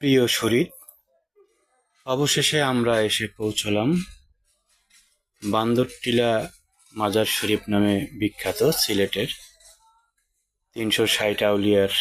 প্রিয় শরীর, অবশেষে আমরা এসে পৌঁছলাম বান্দরটিলা মাজার শরীফ নামে বিখ্যাত সিলেটের তিনশো ষাট আউলিয়ার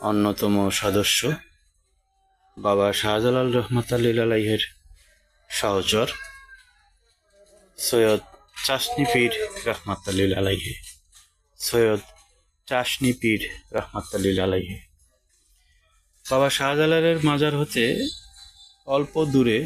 অন্যতম সদস্য বাবা শাহজালাল রহমত আলাইহের সহচর সৈয়দ চাশনি পীর রহমতাল্লিল আলাইহে, সৈয়দ চাশনি পীর রহমতাল্লিল আলাইহে। বাবা শাহজালালের মাজার হতে অল্প দূরে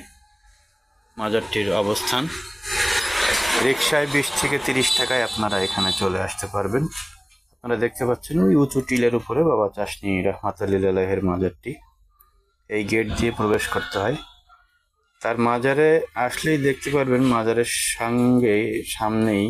মাজারটির অবস্থান। রিক্সায় বিশ থেকে তিরিশ টাকায় আপনারা এখানে চলে আসতে পারবেন। আপনারা দেখতে পাচ্ছেন ওই উঁচু টিলের উপরে বাবা চাষনি রহমাতাল্লাহের মাজারটি। এই গেট দিয়ে প্রবেশ করতে হয়। তার মাজারে আসলেই দেখতে পারবেন মাজারের সঙ্গে সামনেই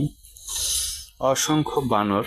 অসংখ্য বানর,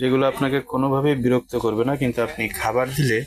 যেগুলো আপনাকে কোনোভাবেই বিরক্ত করবে না, কিন্তু আপনি খাবার দিলে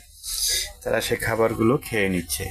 তারা সে খাবারগুলো খেয়ে নিচ্ছে।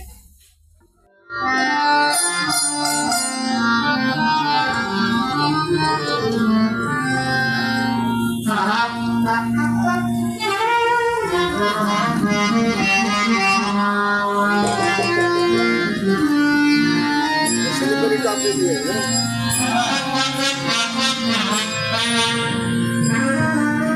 Seni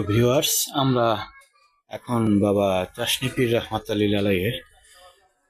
প্রিয় ভিউয়ার্স আমরা এখন বাবা চাশনিপির রহমত আলীল আলাইয়ের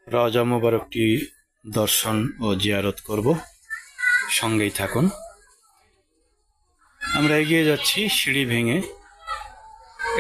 রজা মোবারকটি দর্শন ও জিয়ারত করব। সঙ্গেই থাকুন। আমরা এগিয়ে যাচ্ছি সিঁড়ি ভেঙে।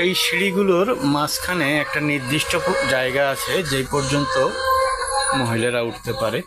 এই সিঁড়িগুলোর মাঝখানে একটা নির্দিষ্ট জায়গা আছে যেই পর্যন্ত মহিলারা উঠতে পারে।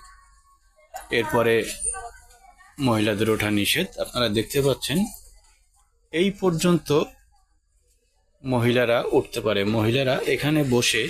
এরপরে মহিলাদের ওঠা নিষেধ। আপনারা দেখতে পাচ্ছেন, এই পর্যন্ত মহিলারা উঠতে পারে। মহিলারা এখানে বসে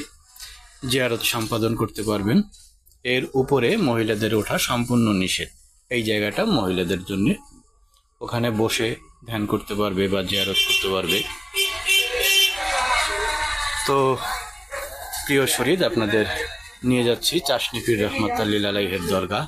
জিয়ারত সম্পাদন করতে পারবেন। এর উপরে মহিলাদের ওঠা সম্পূর্ণ নিষেধ। এই জায়গাটা মহিলাদের জন্য। ওখানে বসে ধ্যান করতে পারবে বা জিয়ারত করতে পারবে। তো প্রিয় শরীর, আপনাদের নিয়ে যাচ্ছি চাশনিফির রহমত আল্লিল আলাইহের দরগা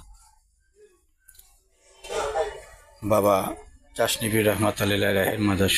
বাবা চাশনিফির রহমত মাদার মাজার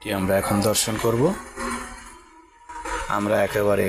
শরীফটি আমরা এখন দর্শন করব? আমরা একেবারে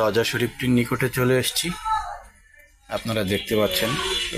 রজা শরীফটির নিকটে চলে এসেছি। আপনারা দেখতে পাচ্ছেন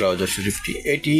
রজা শরীফটি। এটি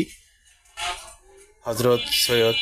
হজরত সৈয়দ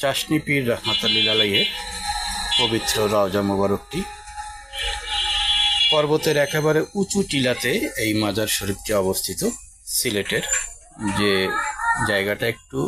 চাশনি পীর রহমাতাল্লিল আলাইয়ের পবিত্র রওজা মোবারকটি। পর্বতের একেবারে উঁচু টিলাতে এই মাজার শরীফটি অবস্থিত, সিলেটের। যে জায়গাটা একটু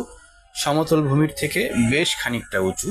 সমতল ভূমির থেকে বেশ খানিকটা উঁচু।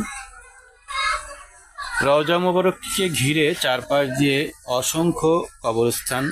রওজা মোবারকটিকে ঘিরে চারপাশ দিয়ে অসংখ্য কবরস্থান।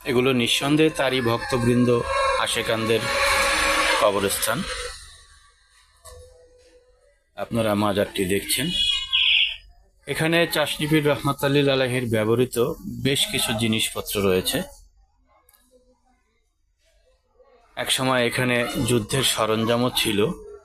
এগুলো নিঃসন্দেহে তারই ভক্তবৃন্দ আশেকানদের কবরস্থান। আপনারা মাজারটি দেখছেন। এখানে চাষনিপীর রহমতাল্লিল আলাহের ব্যবহৃত বেশ কিছু জিনিসপত্র রয়েছে। একসময় এখানে যুদ্ধের সরঞ্জামও ছিল,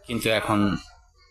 কিন্তু এখন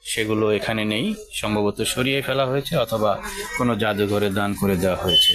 সেগুলো এখানে নেই সম্ভবত সরিয়ে ফেলা হয়েছে অথবা কোনো জাদুঘরে দান করে দেওয়া হয়েছে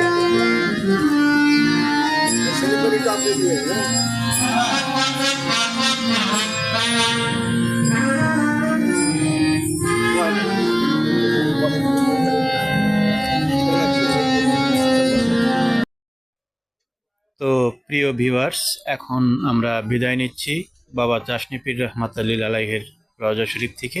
তো প্রিয় ভিউয়ার্স, এখন আমরা বিদায় নিচ্ছি। বাবা চাশনিপীর রহমাত আলীল আলাইহের রজা শরীফ থেকে।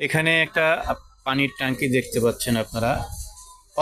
এখানে একটা পানির ট্যাঙ্কি দেখতে পাচ্ছেন আপনারা।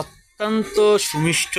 অত্যন্ত সুমিষ্ট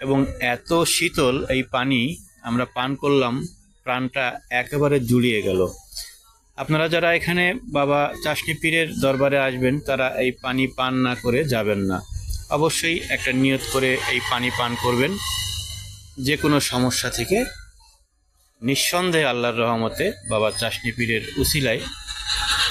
এবং এত শীতল এই পানি আমরা পান করলাম, প্রাণটা একেবারে জুড়িয়ে গেল। আপনারা যারা এখানে বাবা চাশনি পীরের দরবারে আসবেন, তারা এই পানি পান না করে যাবেন না। অবশ্যই একটা নিয়ত করে এই পানি পান করবেন। যে কোনো সমস্যা থেকে নিঃসন্দেহে আল্লাহর রহমতে বাবা চাষনি পীরের উসিলায়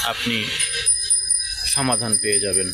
আপনি সমাধান পেয়ে যাবেন